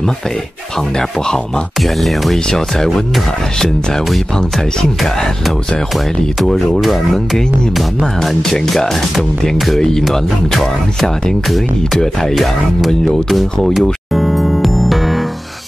什么肥？胖点不好吗？圆脸微笑才温暖，身材微胖才性感。搂在怀里多柔软，能给你满满安全感。冬天可以暖冷床，夏天可以遮太阳。温柔敦厚又。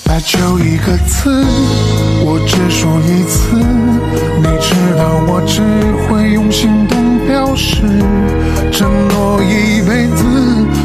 爱就一个字，我只说一次。你知道我只会用行动表示，承诺一辈子，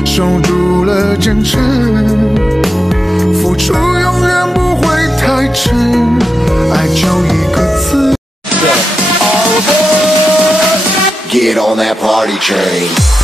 守住了坚持，journey.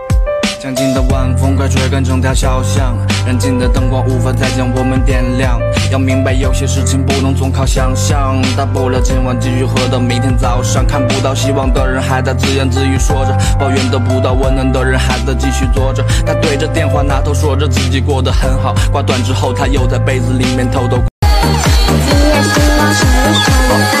条小巷，燃尽的灯光无法再将我们点亮。要明白，有些事情不能总靠想象。大不了今晚继续喝到明天早上。看不到希望的人还在自言自语说着，抱怨得不到温暖的人还在继续坐着。他对着电话那头说着自己过得很好，挂断之后他又在被子里面偷偷。今夜新郎是你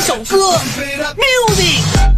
首歌，music。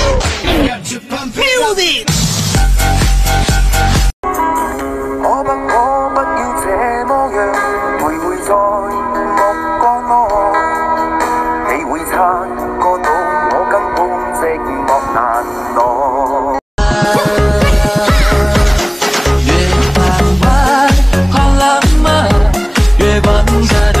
Uh,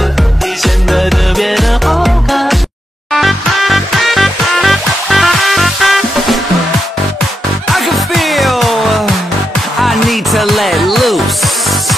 to let loose,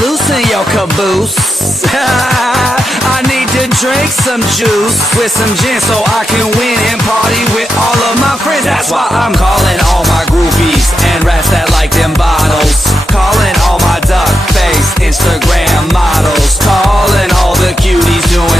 loosen your caboose. I need to drink some juice with some gin so I can win and party with all of my friends. That's why I'm calling all my groupies and rats that like them bottles. Calling all my duck face Instagram models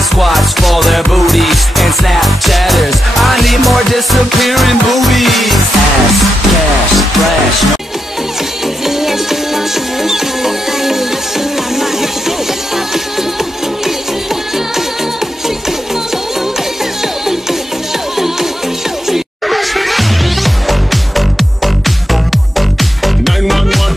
and squats for their booties and Snapchatters. I need more disappearing boobies.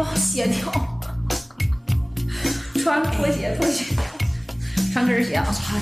我要鞋掉穿拖鞋拖鞋掉穿跟鞋啊穿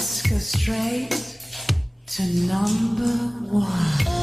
Let's go straight to number one.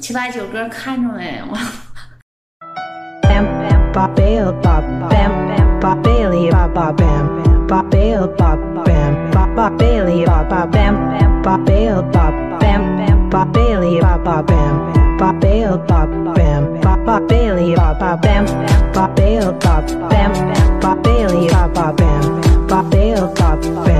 七八九哥看着嘞，我。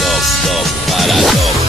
Dos, dos, para dos.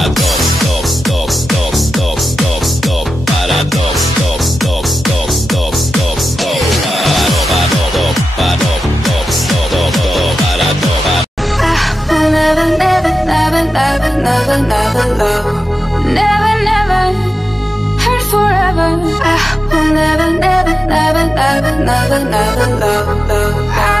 Ah, I will never, never, never, never, never, never love, love, love,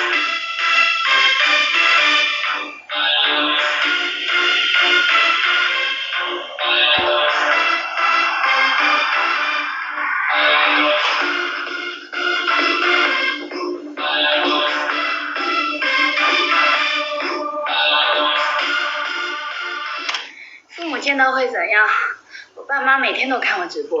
每天都看我直播，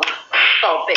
宝贝。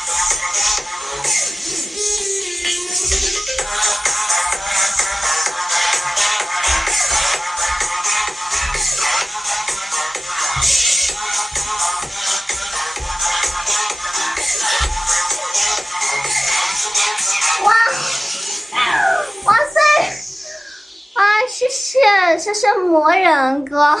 谢谢谢魔人哥。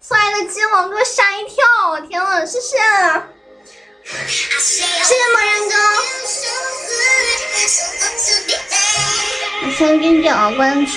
送来的金龙给我吓一跳，我天呐，谢谢，谢谢魔人哥，我先给你点个关注。